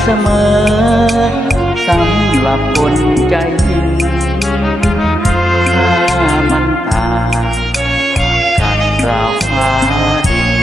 เสมอสำหรับคนใจดีถ้ามันต่างกันเราฟ้าดิน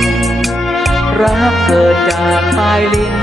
รักเกิดจากปลายลิ้น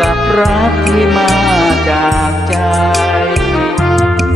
กับรักที่มาจากใจ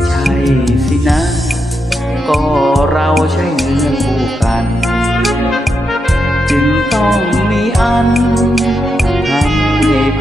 ใช่สินะ ก็เราใช่เนื้อคู่กัน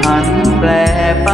มันแปลไป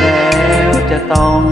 แล้วจะต้อง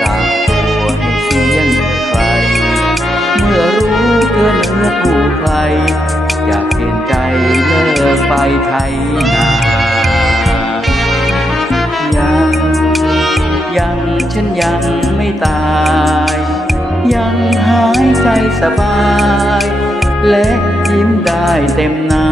สร้างตัวให้เสียงใคร เมื่อรู้เธอเนื้อคู่ใคร อยากเปลี่ยนใจเลิกไปไทยนายังยังฉันยังไม่ตาย ยังหายใจสบาย และยิ้มได้เต็มหน้า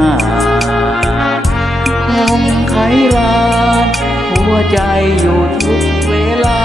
ใจอยู่ทุกเวลา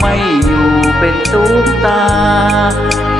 ไม่อยู่เป็นตุ๊กตา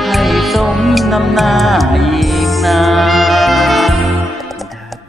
ให้สมน้ำหน้าอีกนาน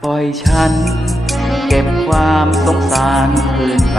ปล่อยฉัน เก็บความสงสารคืนไป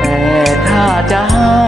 แต่ถ้าจะให้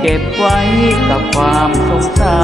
เก็บไว้กับความสงสา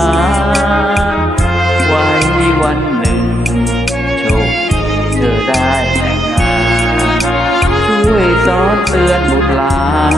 ร สอนเตือนบุตรหลาน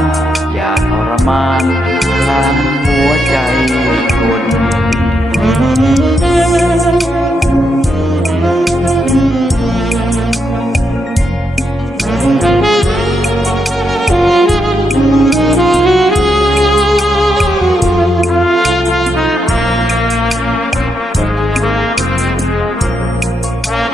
อย่าทรมาน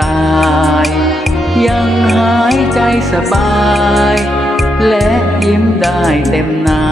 ตาย ยังหายใจสบาย และยิ้มได้เต็มหน้า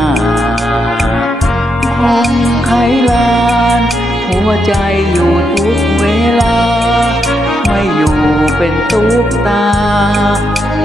คงไขลาน หัวใจอยู่ทุกเวลา ไม่อยู่เป็นตุ๊กตา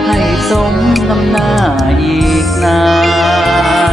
ให้สมน้ำหน้าอีกนา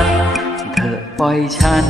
นเธอปล่อยฉัน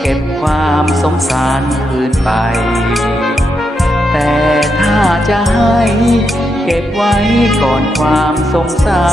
เก็บความสงสารคืนไป จะให้ เก็บไว้ก่อนความสงสา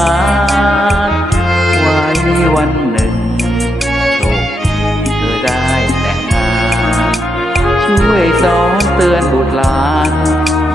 ร ไว้วันหนึ่ง โชคดีเธอได้แต่งงาน ช่วยสอนเตือนบุตรหลาน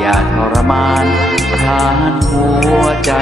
อย่าทรมานทานหัวใจ